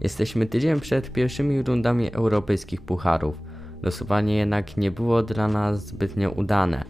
Jesteśmy tydzień przed pierwszymi rundami europejskich pucharów. Losowanie jednak nie było dla nas zbytnio udane.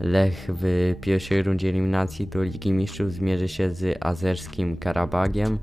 Lech w pierwszej rundzie eliminacji do Ligi Mistrzów zmierzy się z azerskim Karabagiem.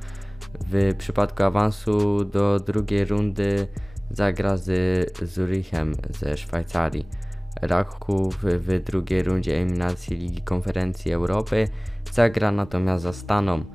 W przypadku awansu do drugiej rundy zagra z Zurichem ze Szwajcarii. Raków w drugiej rundzie eliminacji Ligi Konferencji Europy zagra natomiast za Staną.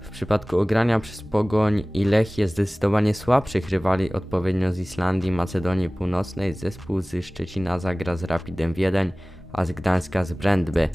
W przypadku ogrania przez Pogoń i Lech jest zdecydowanie słabszych rywali odpowiednio z Islandii, Macedonii Północnej. Zespół z Szczecina zagra z Rapidem Wiedeń, a z Gdańska z Brandby.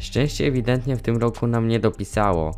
Szczęście ewidentnie w tym roku nam nie dopisało,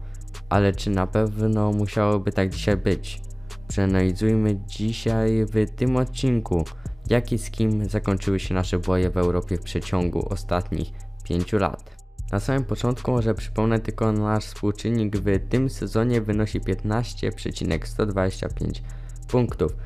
ale czy na pewno musiałoby tak dzisiaj być? Przeanalizujmy dzisiaj w tym odcinku, jak i z kim zakończyły się nasze boje w Europie w przeciągu ostatnich 5 lat. Na samym początku może przypomnę tylko nasz współczynnik w tym sezonie wynosi 15,125 punktów,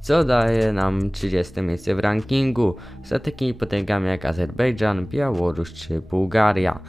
co daje nam 30 miejsce w rankingu za takimi potęgami jak Azerbejdżan, Białoruś czy Bułgaria.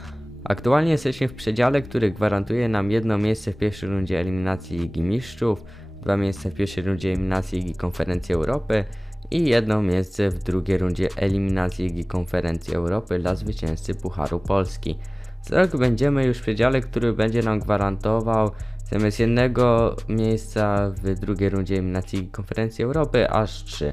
Aktualnie jesteśmy w przedziale, który gwarantuje nam jedno miejsce w pierwszej rundzie eliminacji Ligi Mistrzów, dwa miejsca w pierwszej rundzie eliminacji Ligi Konferencji Europy i jedno miejsce w drugiej rundzie eliminacji Ligi Konferencji Europy dla zwycięzcy Pucharu Polski. Za rok będziemy już w przedziale, który będzie nam gwarantował zamiast jednego miejsca w drugiej rundzie eliminacji Ligi Konferencji Europy aż trzy.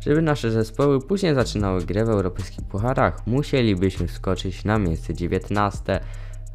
Żeby nasze zespoły później zaczynały grę w europejskich pucharach, musielibyśmy wskoczyć na miejsce 19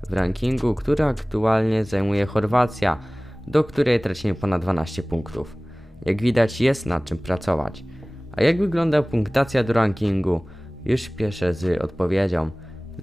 w rankingu, który aktualnie zajmuje Chorwacja, do której tracimy ponad 12 punktów. Jak widać jest nad czym pracować. A jak wygląda punktacja do rankingu? Już śpieszę z odpowiedzią.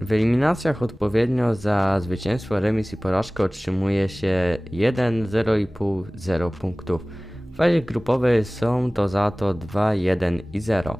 W eliminacjach odpowiednio za zwycięstwo, remis i porażkę otrzymuje się 1, 0,5, 0 punktów. W fazie grupowej są to za to 2, 1 i 0.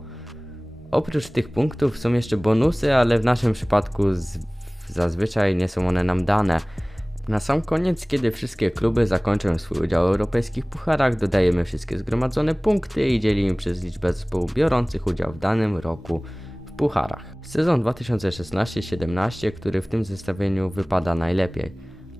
Oprócz tych punktów są jeszcze bonusy, ale w naszym przypadku z, zazwyczaj nie są one nam dane. Na sam koniec, kiedy wszystkie kluby zakończą swój udział w europejskich pucharach, dodajemy wszystkie zgromadzone punkty i dzielimy przez liczbę zespołów biorących udział w danym roku w pucharach. Sezon 2016-17, który w tym zestawieniu wypada najlepiej.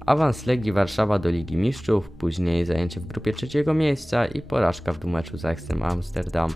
Awans Legii Warszawa do Ligi Mistrzów, później zajęcie w grupie trzeciego miejsca i porażka w dwumeczu z Ajaxem Amsterdam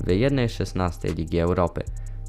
w 1-16 Ligi Europy.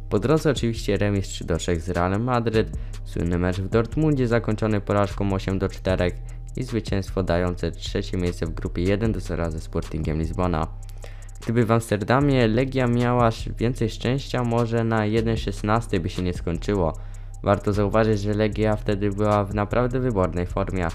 Po drodze oczywiście remis 3 do 3 z Realem Madryt, słynny mecz w Dortmundzie zakończony porażką 8 do 4 i zwycięstwo dające trzecie miejsce w grupie 1 do 0 ze Sportingiem Lizbona. Gdyby w Amsterdamie Legia miała więcej szczęścia, może na 1-16 by się nie skończyło. Warto zauważyć, że Legia wtedy była w naprawdę wybornej formie.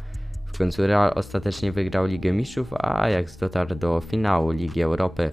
W końcu Real ostatecznie wygrał Ligę Mistrzów, a Ajax dotarł do finału Ligi Europy.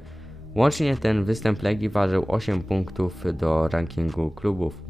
Łącznie ten występ Legii ważył 8 punktów do rankingu klubów.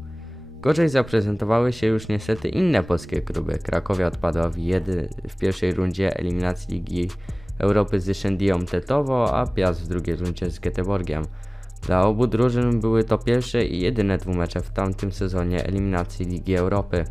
Gorzej zaprezentowały się już niestety inne polskie kluby. Krakowia odpadła w, jedy, w pierwszej rundzie eliminacji Ligi Europy z Szendią Tetowo, a Piast w drugiej rundzie z Göteborgiem. Dla obu drużyn były to pierwsze i jedyne dwumecze w tamtym sezonie eliminacji Ligi Europy.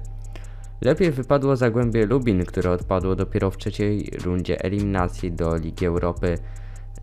Lepiej wypadło Zagłębie Lubin, które odpadło dopiero w trzeciej rundzie eliminacji do Ligi Europy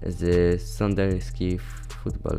z Sonderski Football.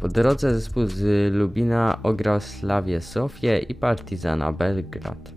Po drodze zespół z Lubina ograł Slawię Sofię i Partizana Belgrad.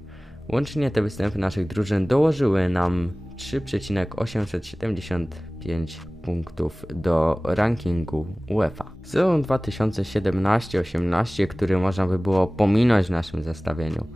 Łącznie te występy naszych drużyn dołożyły nam 3,875 punktów do rankingu UEFA. Sezon 2017-18, który można by było pominąć w naszym zestawieniu.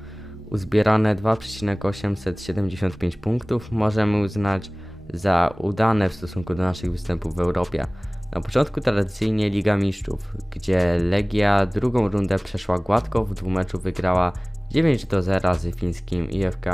Uzbierane 2,875 punktów możemy uznać za udane w stosunku do naszych występów w Europie. Na początku tradycyjnie Liga Mistrzów, gdzie Legia drugą rundę przeszła gładko, w dwumeczu wygrała 9 do 0 z fińskim IFK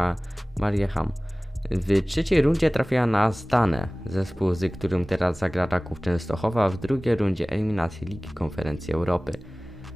Mariehamn. W trzeciej rundzie trafiła na Stanę, zespół z którym teraz zagra Raków Częstochowa w drugiej rundzie eliminacji Ligi Konferencji Europy.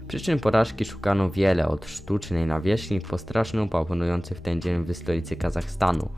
Przyczyn porażki szukano wiele, od sztucznej nawierzchni po straszny upał panujący w ten dzień w stolicy Kazachstanu.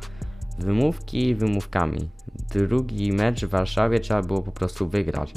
Wymówki wymówkami. Drugi mecz w Warszawie trzeba było po prostu wygrać.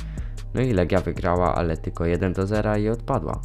No i Legia wygrała, ale tylko 1 do 0 i odpadła.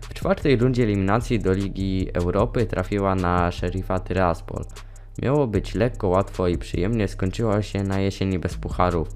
W czwartej rundzie eliminacji do Ligi Europy trafiła na Sherifa Tiraspol. Miało być lekko, łatwo i przyjemnie, skończyło się na jesieni bez pucharów.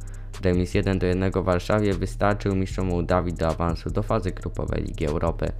Remis 1 do 1 w Warszawie wystarczył mistrzom Mołdawii do awansu do fazy grupowej Ligi Europy.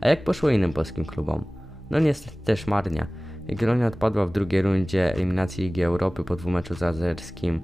A jak poszło innym polskim klubom? No niestety też marnie. Jagiellonia odpadła w drugiej rundzie eliminacji Ligi Europy po dwumeczu z Azerskim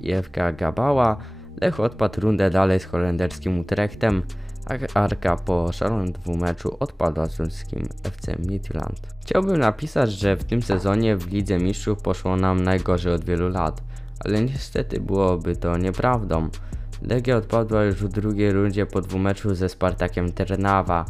i FK Gabała, Lech odpadł rundę dalej z holenderskim Utrechtem, a Arka po szalonym dwumeczu odpadła z ruskim FC Midland. Chciałbym napisać, że w tym sezonie w Lidze Mistrzów poszło nam najgorzej od wielu lat, ale niestety byłoby to nieprawdą. Legia odpadła już w drugiej rundzie po dwumeczu ze Spartakiem Ternawa.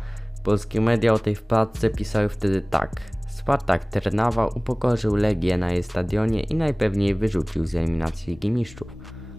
Polskie media o tej wpadce pisały wtedy tak. Spartak Ternawa upokorzył Legię na jej stadionie i najpewniej wyrzucił z eliminacji Ligi Mistrzów.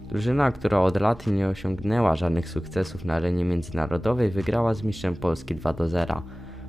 Drużyna, która od lat nie osiągnęła żadnych sukcesów na arenie międzynarodowej, wygrała z mistrzem Polski 2 do 0.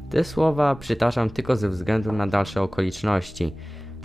Te słowa przytaczam tylko ze względu na dalsze okoliczności.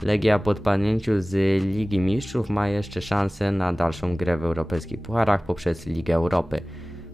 Legia po odpadnięciu z Ligi Mistrzów ma jeszcze szansę na dalszą grę w europejskich pucharach poprzez Ligę Europy,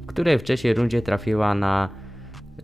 w której w trzeciej rundzie trafiła na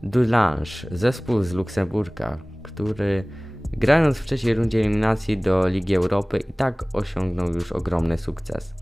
Dulange, zespół z Luksemburga, który grając w trzeciej rundzie eliminacji do Ligi Europy i tak osiągnął już ogromny sukces.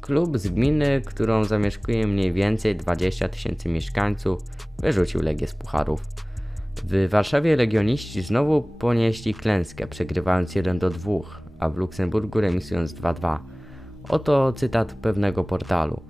Klub z gminy, którą zamieszkuje mniej więcej 20 tysięcy mieszkańców, wyrzucił Legię z pucharów. W Warszawie legioniści znowu ponieśli klęskę, przegrywając 1 do 2, a w Luksemburgu remisując 2-2. Oto cytat pewnego portalu.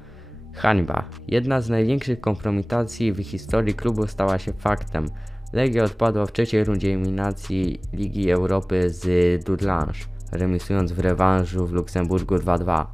Hańba. Jedna z największych kompromitacji w historii klubu stała się faktem. Legia odpadła w trzeciej rundzie eliminacji Ligi Europy z Dudlange, remisując w rewanżu w Luksemburgu 2-2.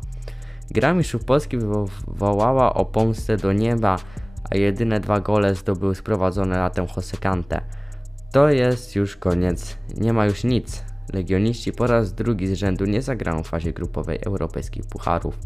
Gra mistrzów Polski wywołała o pomstę do nieba, a jedyne dwa gole zdobył sprowadzone latem Josekante. To jest już koniec, nie ma już nic. Legioniści po raz drugi z rzędu nie zagrają w fazie grupowej europejskich pucharów.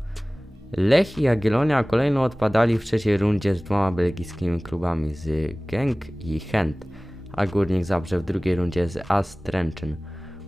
Lech i Jagiellonia kolejno odpadali w trzeciej rundzie z dwoma belgijskimi klubami z Genk i Chent, a Górnik Zabrze w drugiej rundzie z AS.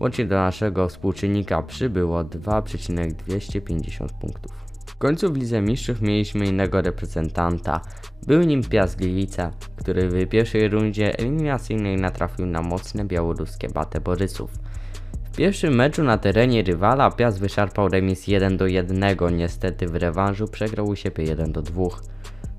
Łącznie do naszego współczynnika przybyło 2,250 punktów. W końcu w Lidze Mistrzów mieliśmy innego reprezentanta. Był nim Piast Gliwice, który w pierwszej rundzie eliminacyjnej natrafił na mocne białoruskie Batę Borysów. W pierwszym meczu na terenie rywala Piast wyszarpał remis 1 do 1, niestety w rewanżu przegrał u siebie 1 do 2.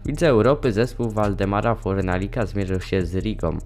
W Lidze Europy zespół Waldemara Fornalika zmierzył się z Rigą.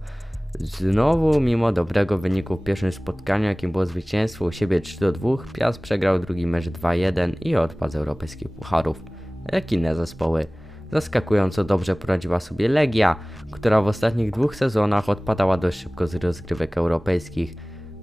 Znowu, mimo dobrego wyniku w pierwszym spotkaniu, jakim było zwycięstwo u siebie 3 do 2, Piast przegrał drugi mecz 2-1 i odpadł z europejskich pucharów. Jak inne zespoły. Zaskakująco dobrze poradziła sobie Legia, która w ostatnich dwóch sezonach odpadała dość szybko z rozgrywek europejskich.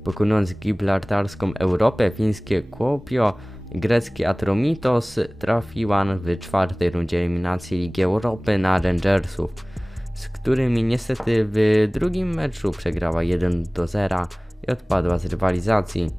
Pokonując gibraltarską Europę, fińskie Kuopio i grecki Atromitos trafiła w czwartej rundzie eliminacji Ligi Europy na Rangersów z którymi niestety w drugim meczu przegrała 1 do 0 i odpadła z rywalizacji.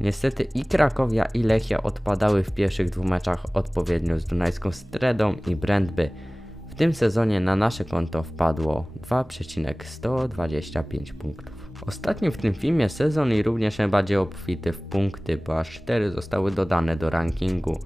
Niestety i Krakowia i Lechia odpadały w pierwszych dwóch meczach odpowiednio z Dunajską Stredą i Brandby. W tym sezonie na nasze konto wpadło 2,125 punktów. Ostatni w tym filmie sezon i również najbardziej obfity w punkty, bo aż 4 zostały dodane do rankingu.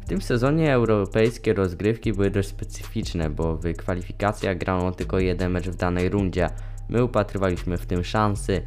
W tym sezonie europejskie rozgrywki były dość specyficzne, bo w kwalifikacjach grano tylko jeden mecz w danej rundzie. My upatrywaliśmy w tym szansy.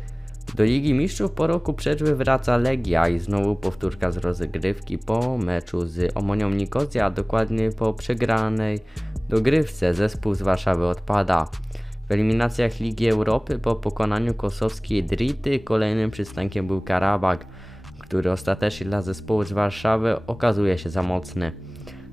Do Ligi Mistrzów po roku przerwy wraca Legia i znowu powtórka z rozgrywki po meczu z Omonią Nikozja, a dokładnie po przegranej dogrywce zespół z Warszawy odpada. W eliminacjach Ligi Europy po pokonaniu kosowskiej Drity kolejnym przystankiem był Karabak który ostatecznie dla zespołu z Warszawy okazuje się za mocny.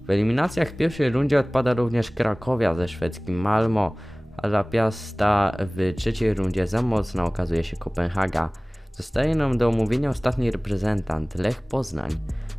W eliminacjach w pierwszej rundzie odpada również Krakowia ze szwedzkim Malmo, a dla Piasta w trzeciej rundzie za mocno okazuje się Kopenhaga. Zostaje nam do omówienia ostatni reprezentant, Lech Poznań.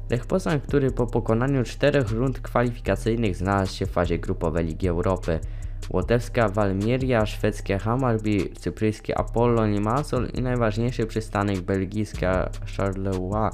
Lech Poznań, który po pokonaniu czterech rund kwalifikacyjnych znalazł się w fazie grupowej Ligi Europy. Łotewska Walmieria, szwedzkie Hammarby, cypryjskie Apollon Limassol i najważniejszy przystanek belgijska Charleroi.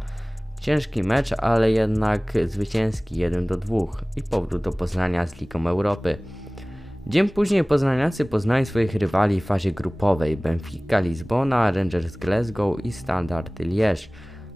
Ciężki mecz, ale jednak zwycięski 1 do 2 i powrót do Poznania z Ligą Europy. Dzień później poznaniacy poznali swoich rywali w fazie grupowej Benfica Lizbona, Rangers Glasgow i Standard Liège.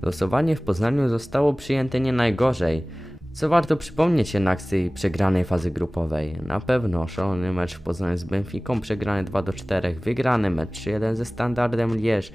Losowanie w Poznaniu zostało przyjęte nie najgorzej. Co warto przypomnieć jednak z tej przegranej fazy grupowej? Na pewno szalony mecz w Poznaniu z Benficą, przegrany 2 do 4, wygrany mecz 3-1 ze Standardem Lierz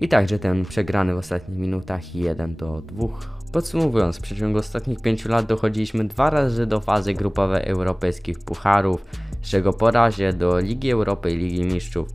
i także ten przegrany w ostatnich minutach 1 do 2. Podsumowując, w przeciągu ostatnich 5 lat dochodziliśmy dwa razy do fazy grupowej europejskich pucharów, z czego po razie do Ligi Europy i Ligi Mistrzów.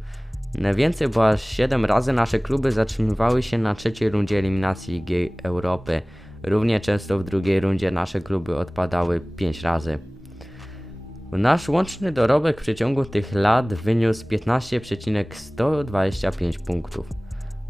Najwięcej, bo aż 7 razy nasze kluby zatrzymywały się na trzeciej rundzie eliminacji Ligi Europy. Równie często w drugiej rundzie nasze kluby odpadały 5 razy. Nasz łączny dorobek w przeciągu tych lat wyniósł 15,125 punktów.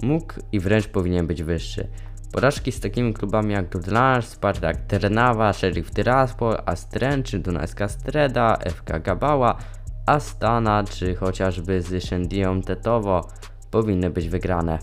Mógł i wręcz powinien być wyższy. Porażki z takimi klubami jak Dudlange, Spartak Trnawa, Sheriff Tiraspol, Astren czy Dunajska Streda, FK Gabała, Astana czy chociażby z Shendią Tetowo powinny być wygrane.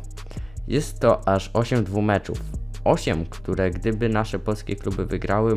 Jest to aż 8 dwumeczów. 8, które gdyby nasze polskie kluby wygrały,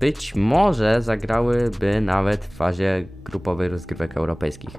być może zagrałyby nawet w fazie grupowej rozgrywek europejskich.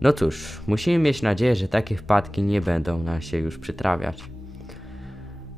No cóż, musimy mieć nadzieję, że takie wpadki nie będą nam się już przytrafiać.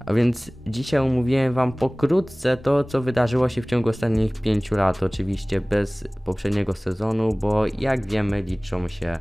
A więc dzisiaj omówiłem Wam pokrótce to, co wydarzyło się w ciągu ostatnich 5 lat, oczywiście bez poprzedniego sezonu, bo jak wiemy liczą się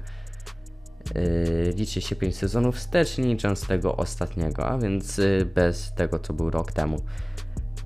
Yy, liczy się 5 sezonów wstecz, nie licząc tego ostatniego, a więc yy, bez tego, co był rok temu.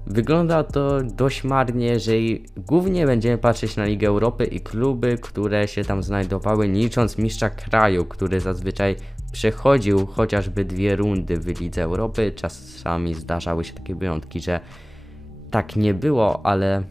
Wygląda to dość marnie, jeżeli głównie będziemy patrzeć na Ligę Europy i kluby, które się tam znajdowały, nie licząc mistrza kraju, który zazwyczaj przechodził chociażby dwie rundy w Lidze Europy. Czasami zdarzały się takie wyjątki, że tak nie było, ale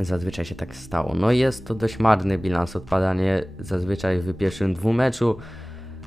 Zazwyczaj się tak stało. No jest to dość marny bilans odpadanie zazwyczaj w pierwszym dwumeczu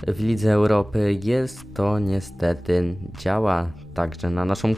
w Lidze Europy. Jest to niestety działa także na naszą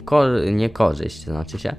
niekorzyść, znaczy się.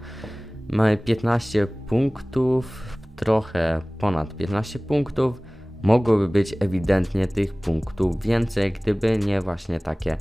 Mamy 15 punktów, trochę ponad 15 punktów. Mogłoby być ewidentnie tych punktów więcej, gdyby nie właśnie takie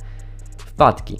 wpadki.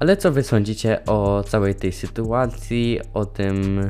Ale co wy sądzicie o całej tej sytuacji, o tym,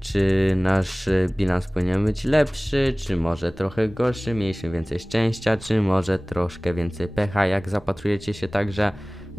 czy nasz bilans powinien być lepszy, czy może trochę gorszy, mieliśmy więcej szczęścia, czy może troszkę więcej pecha, jak zapatrujecie się także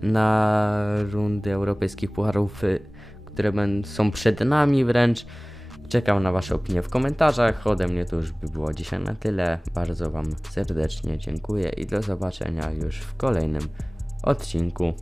na rundy europejskich pucharów, które są przed nami wręcz. Czekam na Wasze opinie w komentarzach. Ode mnie to już by było dzisiaj na tyle. Bardzo Wam serdecznie dziękuję i do zobaczenia już w kolejnym odcinku.